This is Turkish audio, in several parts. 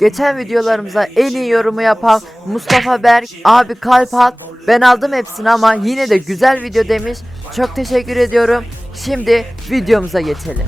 Geçen videolarımıza en iyi yorumu yapan Mustafa Berk, abi kalp at. Ben aldım hepsini ama yine de güzel video demiş. Çok teşekkür ediyorum. Şimdi videomuza geçelim.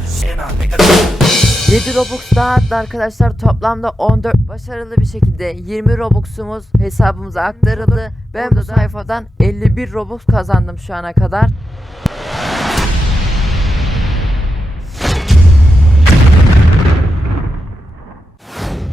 7 Robux daha attı arkadaşlar. Toplamda 14 başarılı bir şekilde 20 Robux'umuz hesabımıza aktarıldı. Ben bu sayfadan 51 Robux kazandım şu ana kadar.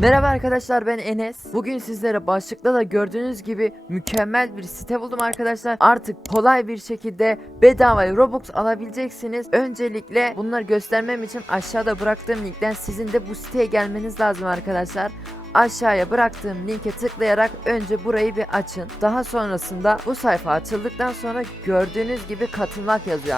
Merhaba arkadaşlar ben Enes. Bugün sizlere başlıkta da gördüğünüz gibi mükemmel bir site buldum arkadaşlar. Artık kolay bir şekilde bedava Robux alabileceksiniz. Öncelikle bunları göstermem için aşağıda bıraktığım linkten sizin de bu siteye gelmeniz lazım arkadaşlar. Aşağıya bıraktığım linke tıklayarak önce burayı bir açın. Daha sonrasında bu sayfa açıldıktan sonra gördüğünüz gibi katılmak yazıyor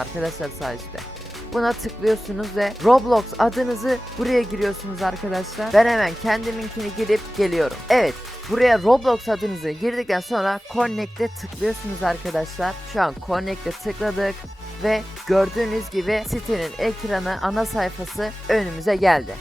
arkadaşlar üstte. Buna tıklıyorsunuz ve Roblox adınızı buraya giriyorsunuz arkadaşlar. Ben hemen kendiminkini girip geliyorum. Evet buraya Roblox adınızı girdikten sonra Connect'e tıklıyorsunuz arkadaşlar. Şu an Connect'e tıkladık ve gördüğünüz gibi sitenin ekranı ana sayfası önümüze geldi.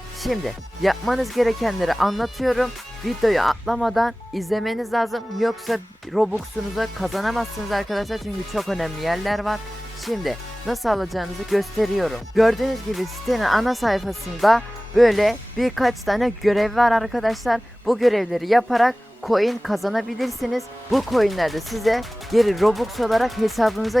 Şimdi yapmanız gerekenleri anlatıyorum. Videoyu atlamadan izlemeniz lazım. Yoksa Robux'unuzu kazanamazsınız arkadaşlar. Çünkü çok önemli yerler var. Şimdi nasıl alacağınızı gösteriyorum. Gördüğünüz gibi sitenin ana sayfasında böyle birkaç tane görev var arkadaşlar. Bu görevleri yaparak coin kazanabilirsiniz. Bu coinler de size geri Robux olarak hesabınıza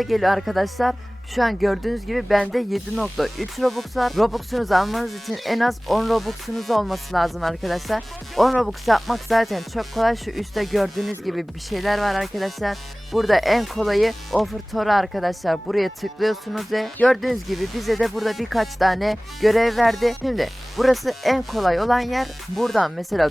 geliyor arkadaşlar. Şu an gördüğünüz gibi bende 7.3 Robux var. Robux'unuzu almanız için en az 10 Robux'unuz olması lazım arkadaşlar. 10 Robux yapmak zaten çok kolay. Şu üstte gördüğünüz gibi bir şeyler var arkadaşlar. Burada en kolayı Offer Tora arkadaşlar. Buraya tıklıyorsunuz ve gördüğünüz gibi bize de burada birkaç tane görev verdi. Şimdi burası en kolay olan yer. Buradan mesela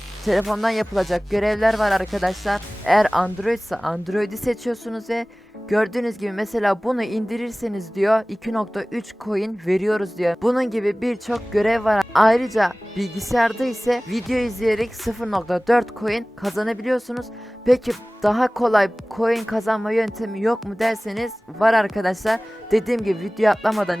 telefondan yapılacak görevler var arkadaşlar. Eğer Android ise Android'i seçiyorsunuz ve Gördüğünüz gibi mesela bunu indirirseniz diyor 2.3 coin veriyoruz diyor. Bunun gibi birçok görev var. Ayrıca bilgisayarda ise video izleyerek 0.4 coin kazanabiliyorsunuz. Peki daha kolay coin kazanma yöntemi yok mu derseniz var arkadaşlar. Dediğim gibi video atlamadan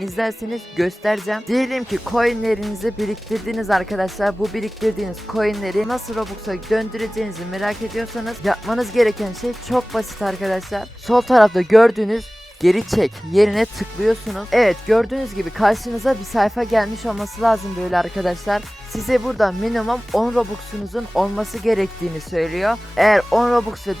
izlerseniz göstereceğim. Diyelim ki coinlerinizi biriktirdiniz arkadaşlar. Bu biriktirdiğiniz coinleri nasıl Robux'a döndüreceğinizi merak ediyorsanız yapmanız gereken şey çok basit arkadaşlar. Sol tarafta gördüğünüz geri çek yerine tıklıyorsunuz. Evet gördüğünüz gibi karşınıza bir sayfa gelmiş olması lazım böyle arkadaşlar. Size burada minimum 10 Robux'unuzun olması gerektiğini söylüyor. Eğer 10 Robux ve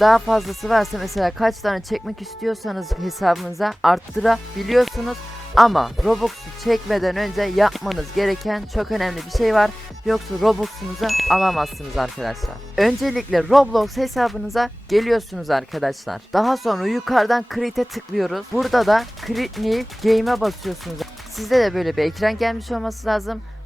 daha fazlası varsa mesela kaç tane çekmek istiyorsanız hesabınıza arttırabiliyorsunuz. Ama Robux'u çekmeden önce yapmanız gereken çok önemli bir şey var. Yoksa Robux'unuzu alamazsınız arkadaşlar. Öncelikle Roblox hesabınıza geliyorsunuz arkadaşlar. Daha sonra yukarıdan Create'e tıklıyoruz. Burada da Create New Game'e basıyorsunuz. Sizde de böyle bir ekran gelmiş olması lazım.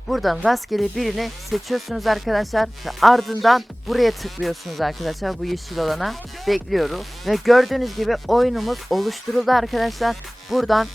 Buradan rastgele birini seçiyorsunuz arkadaşlar ve ardından buraya tıklıyorsunuz arkadaşlar bu yeşil olana bekliyoruz ve gördüğünüz gibi oyunumuz oluşturuldu arkadaşlar buradan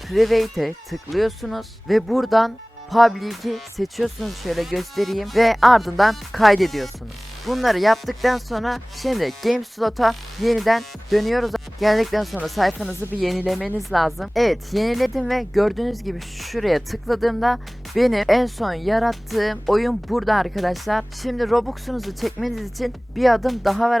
private'e tıklıyorsunuz ve buradan public'i seçiyorsunuz şöyle göstereyim ve ardından kaydediyorsunuz. Bunları yaptıktan sonra şimdi game slot'a yeniden dönüyoruz. Geldikten sonra sayfanızı bir yenilemeniz lazım. Evet yeniledim ve gördüğünüz gibi şuraya tıkladığımda benim en son yarattığım oyun burada arkadaşlar. Şimdi Robux'unuzu çekmeniz için bir adım daha var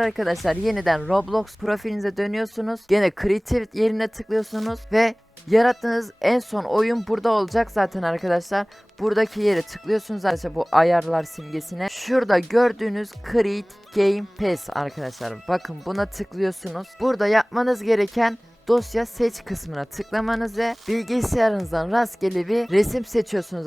arkadaşlar. Yeniden Roblox profilinize dönüyorsunuz. Gene Creative yerine tıklıyorsunuz ve Yarattığınız en son oyun burada olacak zaten arkadaşlar. Buradaki yere tıklıyorsunuz arkadaşlar bu ayarlar simgesine. Şurada gördüğünüz Create Game Pass arkadaşlar. Bakın buna tıklıyorsunuz. Burada yapmanız gereken dosya seç kısmına tıklamanız ve bilgisayarınızdan rastgele bir resim seçiyorsunuz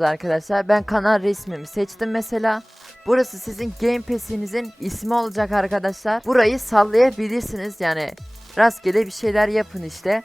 arkadaşlar. Ben kanal resmimi seçtim mesela. Burası sizin Game Pass'inizin ismi olacak arkadaşlar. Burayı sallayabilirsiniz yani rastgele bir şeyler yapın işte.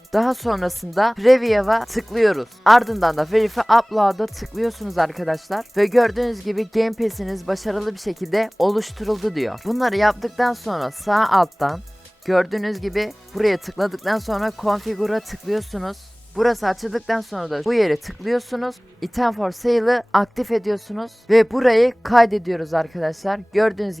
Daha sonrasında Preview'a tıklıyoruz. Ardından da Verify Upload'a tıklıyorsunuz arkadaşlar. Ve gördüğünüz gibi Game Pass'iniz başarılı bir şekilde oluşturuldu diyor. Bunları yaptıktan sonra sağ alttan gördüğünüz gibi buraya tıkladıktan sonra Configure'a tıklıyorsunuz. Burası açıldıktan sonra da bu yere tıklıyorsunuz. Item for Sale'ı aktif ediyorsunuz. Ve burayı kaydediyoruz arkadaşlar. Gördüğünüz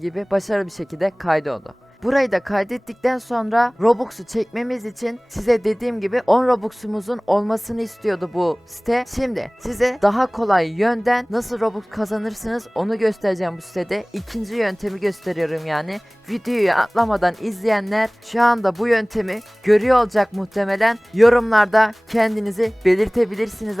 gibi başarılı bir şekilde kaydoldu. Burayı da kaydettikten sonra Robux'u çekmemiz için size dediğim gibi 10 Robux'umuzun olmasını istiyordu bu site. Şimdi size daha kolay yönden nasıl Robux kazanırsınız onu göstereceğim bu sitede. İkinci yöntemi gösteriyorum yani. Videoyu atlamadan izleyenler şu anda bu yöntemi görüyor olacak muhtemelen. Yorumlarda kendinizi belirtebilirsiniz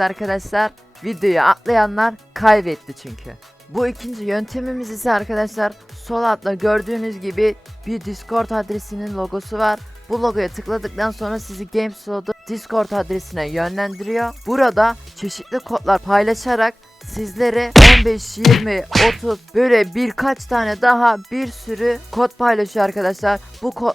arkadaşlar. Videoyu atlayanlar kaybetti çünkü. Bu ikinci yöntemimiz ise arkadaşlar sol altta gördüğünüz gibi bir Discord adresinin logosu var. Bu logoya tıkladıktan sonra sizi GameSlot'un Discord adresine yönlendiriyor. Burada çeşitli kodlar paylaşarak sizlere 15, 20, 30 böyle birkaç tane daha bir sürü kod paylaşıyor arkadaşlar. Bu kod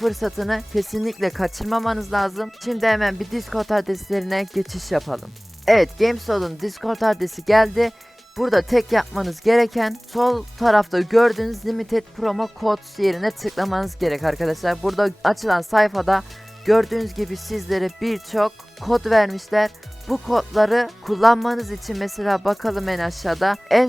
fırsatını kesinlikle kaçırmamanız lazım. Şimdi hemen bir Discord adreslerine geçiş yapalım. Evet GameStop'un Discord adresi geldi. Burada tek yapmanız gereken sol tarafta gördüğünüz limited promo codes yerine tıklamanız gerek arkadaşlar. Burada açılan sayfada gördüğünüz gibi sizlere birçok kod vermişler. Bu kodları kullanmanız için mesela bakalım en aşağıda. En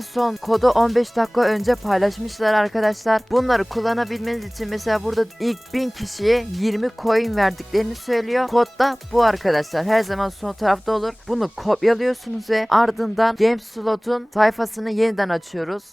son kodu 15 dakika önce paylaşmışlar arkadaşlar. Bunları kullanabilmeniz için mesela burada ilk 1000 kişiye 20 coin verdiklerini söylüyor. Kod da bu arkadaşlar. Her zaman sol tarafta olur. Bunu kopyalıyorsunuz ve ardından GameSlot'un sayfasını yeniden açıyoruz.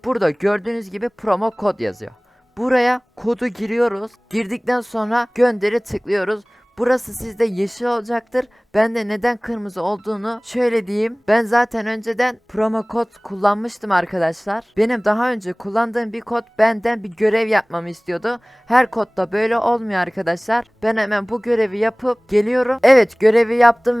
Burada gördüğünüz gibi promo kod yazıyor. Buraya kodu giriyoruz. Girdikten sonra gönderi tıklıyoruz. Burası sizde yeşil olacaktır. Ben de neden kırmızı olduğunu şöyle diyeyim. Ben zaten önceden promo kod kullanmıştım arkadaşlar. Benim daha önce kullandığım bir kod benden bir görev yapmamı istiyordu. Her kodda böyle olmuyor arkadaşlar. Ben hemen bu görevi yapıp geliyorum. Evet görevi yaptım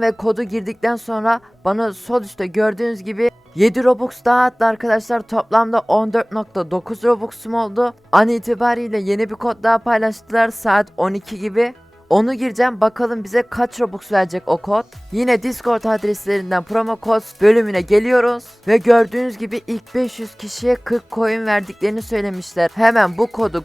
ve kodu girdikten sonra bana sol üstte gördüğünüz gibi 7 Robux daha attı arkadaşlar. Toplamda 14.9 Robux'um oldu. An itibariyle yeni bir kod daha paylaştılar saat 12 gibi. Onu gireceğim bakalım bize kaç Robux verecek o kod. Yine Discord adreslerinden promo codes bölümüne geliyoruz. Ve gördüğünüz gibi ilk 500 kişiye 40 coin verdiklerini söylemişler. Hemen bu kodu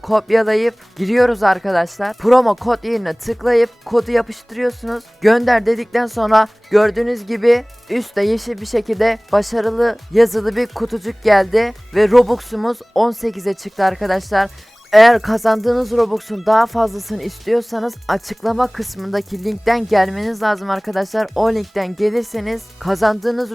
kopyalayıp giriyoruz arkadaşlar. Promo kod yerine tıklayıp kodu yapıştırıyorsunuz. Gönder dedikten sonra gördüğünüz gibi üstte yeşil bir şekilde başarılı yazılı bir kutucuk geldi. Ve Robux'umuz 18'e çıktı arkadaşlar. Eğer kazandığınız Robux'un daha fazlasını istiyorsanız açıklama kısmındaki linkten gelmeniz lazım arkadaşlar. O linkten gelirseniz kazandığınız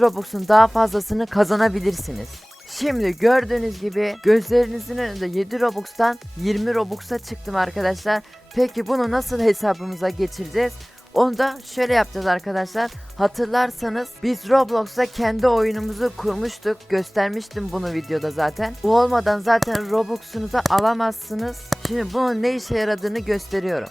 Robux'un daha fazlasını kazanabilirsiniz. Şimdi gördüğünüz gibi gözlerinizin önünde 7 Robux'tan 20 Robux'a çıktım arkadaşlar. Peki bunu nasıl hesabımıza geçireceğiz? Onu da şöyle yapacağız arkadaşlar. Hatırlarsanız biz Roblox'ta kendi oyunumuzu kurmuştuk. Göstermiştim bunu videoda zaten. Bu olmadan zaten Robux'unuzu alamazsınız. Şimdi bunun ne işe yaradığını gösteriyorum.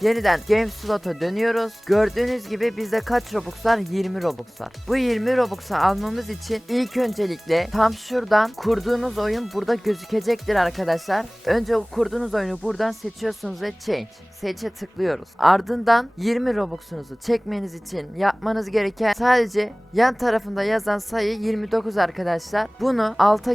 Yeniden Game Slot'a dönüyoruz. Gördüğünüz gibi bizde kaç Robux var? 20 Robux var. Bu 20 Robux'u almamız için ilk öncelikle tam şuradan kurduğunuz oyun burada gözükecektir arkadaşlar. Önce kurduğunuz oyunu buradan seçiyorsunuz ve Change. Seçe tıklıyoruz. Ardından 20 Robux'unuzu çekmeniz için yapmanız gereken sadece yan tarafında yazan sayı 29 arkadaşlar. Bunu alta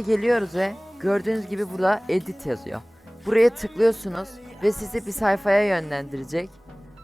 geliyoruz ve gördüğünüz gibi burada edit yazıyor. Buraya tıklıyorsunuz ve sizi bir sayfaya yönlendirecek.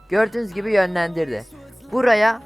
Gördüğünüz gibi yönlendirdi. Buraya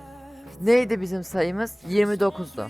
neydi bizim sayımız? 29'du.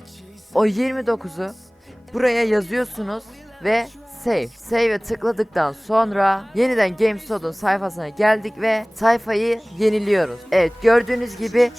O 29'u buraya yazıyorsunuz ve save. Save'e tıkladıktan sonra yeniden GameStop'un sayfasına geldik ve sayfayı yeniliyoruz. Evet gördüğünüz gibi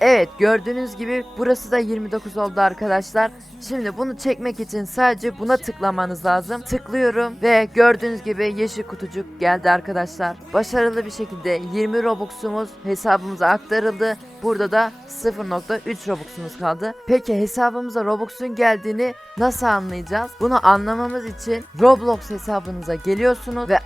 Evet gördüğünüz gibi burası da 29 oldu arkadaşlar. Şimdi bunu çekmek için sadece buna tıklamanız lazım. Tıklıyorum ve gördüğünüz gibi yeşil kutucuk geldi arkadaşlar. Başarılı bir şekilde 20 Robux'umuz hesabımıza aktarıldı. Burada da 0.3 Robux'umuz kaldı. Peki hesabımıza Robux'un geldiğini nasıl anlayacağız? Bunu anlamamız için Roblox hesabınıza geliyorsunuz ve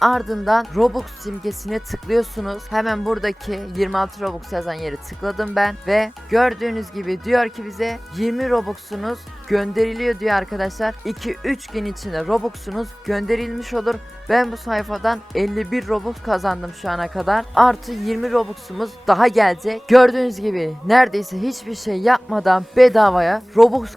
ardından Robux simgesine tıklıyorsunuz. Hemen buradaki 26 Robux yazan yeri tıkladım ben ve gördüğünüz gibi diyor ki bize 20 Robux'unuz gönderiliyor diyor arkadaşlar. 2-3 gün içinde Robux'unuz gönderilmiş olur. Ben bu sayfadan 51 Robux kazandım şu ana kadar. Artı 20 Robux'umuz daha gelecek. Gördüğünüz gibi neredeyse hiçbir şey yapmadan bedavaya Robux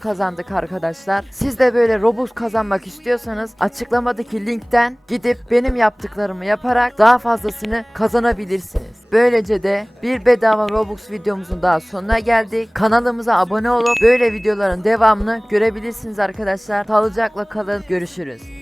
kazandık arkadaşlar. Siz de böyle Robux kazanmak istiyorsanız açıklamadaki linkten gidip benim yaptıklarımı yaparak daha fazlasını kazanabilirsiniz. Böylece de bir bedava Robux videomuzun daha sonuna geldik. Kanalımıza abone olup böyle videoların devamını görebilirsiniz arkadaşlar. Sağlıcakla kalın. Görüşürüz.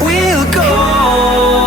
We'll go